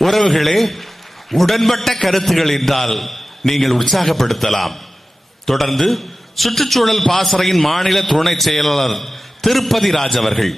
உறவுகளே உடன்பட்ட கருத்துகள் என்றால் நீங்கள் உற்சாகப்படுத்தலாம். தொடர்ந்து சுற்றுச்சூழல் பாசறையின் மாநில துணை செயலாளர் திருப்பதி ராஜ் அவர்கள்.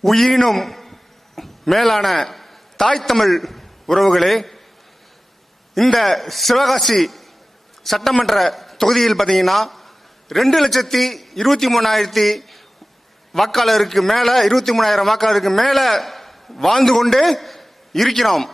உயிரினும் மேலான தாய் தமிழ் உறவுகளே இந்த சிவகாசி சட்டமன்ற தொகுதியில் பார்த்தீங்கன்னா ரெண்டு லட்சத்தி இருபத்தி மூணாயிரத்தி வாக்காளருக்கு மேலே இருபத்தி மூணாயிரம் வாக்காளருக்கு மேலே வாழ்ந்து கொண்டு இருக்கிறோம்.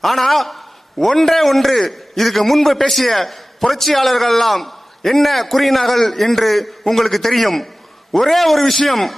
ஆனால் ஒன்றே ஒன்று இதுக்கு முன்பு பேசிய புரட்சியாளர்கள்லாம் என்ன கூறினார்கள் என்று உங்களுக்கு தெரியும். ஒரே ஒரு விஷயம்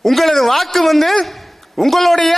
உங்களது வாக்கு வந்து உங்களுடைய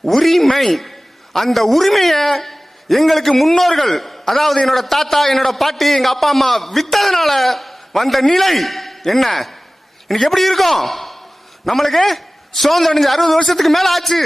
உரிமை. அந்த உரிமையை எங்களுக்கு முன்னோர்கள் அதாவது என்னோட தாத்தா என்னோட பாட்டி எங்க அப்பா அம்மா வித்ததுனால வந்த நிலை என்ன? இன்னைக்கு எப்படி இருக்கும்? நம்மளுக்கு சுதந்திரம் அடைஞ்சு அறுபது வருஷத்துக்கு மேல ஆச்சு.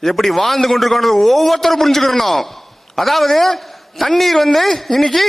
எப்படி வாழ்ந்து கொண்டிருக்கோம் ஒவ்வொருத்தரும் புரிஞ்சுக்கிறணும். அதாவது தண்ணீர் வந்து இன்னைக்கு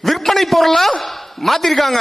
விற்பனை பொருளா மாத்திருக்காங்க.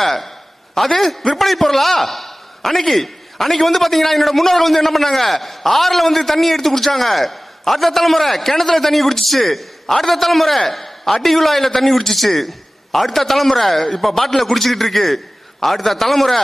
அது விற்பனை பொருளா? அன்னைக்கு அன்னைக்கு வந்து பாத்தீங்கன்னா என்னோட முன்னோர்கள் வந்து என்ன பண்ணாங்க? ஆறுல வந்து தண்ணி எடுத்து குடிச்சாங்க. அடுத்த தலைமுறை கிணத்துல தண்ணி குடிச்சிச்சு. அடுத்த தலைமுறை அடி குழாயில தண்ணி குடிச்சிச்சு. அடுத்த தலைமுறை இப்ப பாட்டில குடிச்சுக்கிட்டு இருக்கு. அடுத்த தலைமுறை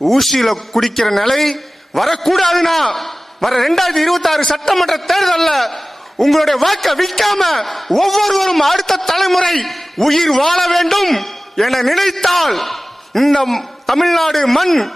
ஊசியில குடிக்கிற நிலை வரக்கூடாதுன்னா வர ரெண்டாயிரத்தி இருபத்தி ஆறு சட்டமன்ற தேர்தல்ல உங்களுடைய வாக்க விற்காம ஒவ்வொருவரும் அடுத்த தலைமுறை உயிர் வாழ வேண்டும் என நினைத்தால் இந்த தமிழ்நாடு மண்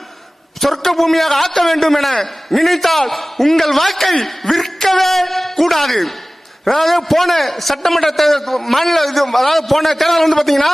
சொர்க்க பூமியாக ஆக்க வேண்டும் என நினைத்தால் உங்கள் வாக்கை விற்கவே கூடாது. அதாவது போன சட்டமன்ற தேர்தல் மாநில இது அதாவது போன தேர்தல் வந்து பாத்தீங்கன்னா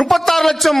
முப்பத்தாறு லட்சம்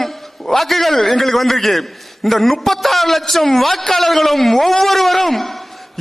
வாக்குகள் எங்களுக்கு வந்திருக்கு. இந்த முப்பத்தாறு லட்சம் வாக்காளர்களும் ஒவ்வொருவரும்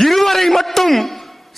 இருவரை மட்டும்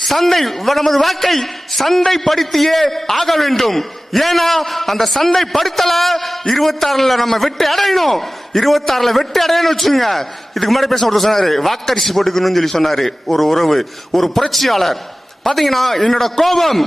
சந்தை நமது வாக்கை சந்தைப்படுத்தியே ஆக வேண்டும். ஏன்னா அந்த சந்தை படுத்தல இருபத்தாறுல நம்ம வெட்டி அடையணும். இருபத்தாறுல வெட்டி அடையணும் வச்சுங்க இதுக்கு முன்னாடி பேச ஒருத்தர் சொன்னாரு வாக்கரிசி போட்டுக்கணும்னு சொல்லி சொன்னாரு ஒரு உறவு ஒரு புரட்சியாளர். பாத்தீங்கன்னா என்னோட கோபம்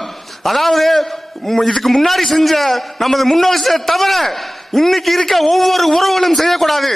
அதாவது இதுக்கு முன்னாடி செஞ்ச நமது முன்னோர் தவிர இன்னைக்கு இருக்க ஒவ்வொரு உறவுகளும் செய்யக்கூடாது.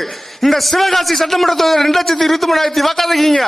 இந்த சிவகாசி சட்டமன்ற தொகுதியில் ரெண்டு லட்சத்தி இருபத்தி மூணாயிரத்தி வாக்காளர் இருக்கீங்க.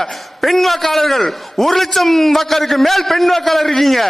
பெண் வாக்காளர்கள் ஒரு லட்சம் வாக்காளருக்கு மேல் பெண் வாக்காளர் இருக்கீங்க.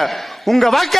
உங்க வாக்க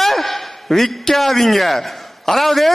விற்காதீங்க. அதாவது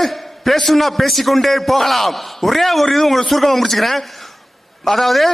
பேசுனா பேசிக்கொண்டே போகலாம். ஒரே ஒரு இது உங்களுக்கு சுருக்கமா முடிச்சுக்கிறேன். அதாவது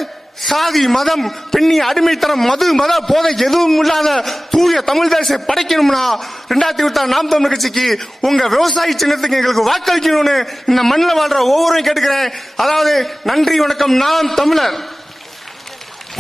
சாதி மதம் பெண்ணி அடிமைத்தனம் மது மத போதை எதுவும் இல்லாத தூய தமிழ் தேசத்தை படைக்கணும்னா ரெண்டாயிரத்தி இருபத்தி ஆறு நாம் தமிழ் கட்சிக்கு உங்க விவசாயி சின்னத்துக்கு எங்களுக்கு வாக்களிக்கணும்னு இந்த மண்ணில் வாழ்ற ஒவ்வொருவரையும் கேட்டுக்கிறேன். அதாவது நன்றி வணக்கம். நாம் தமிழர்.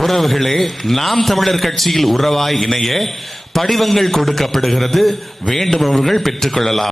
உறவுகளே நாம் தமிழர் கட்சியில் உறவாய் இணைய படிவங்கள் கொடுக்கப்படுகிறது. வேண்டுபவர்கள் பெற்றுக்கொள்ளலாம்.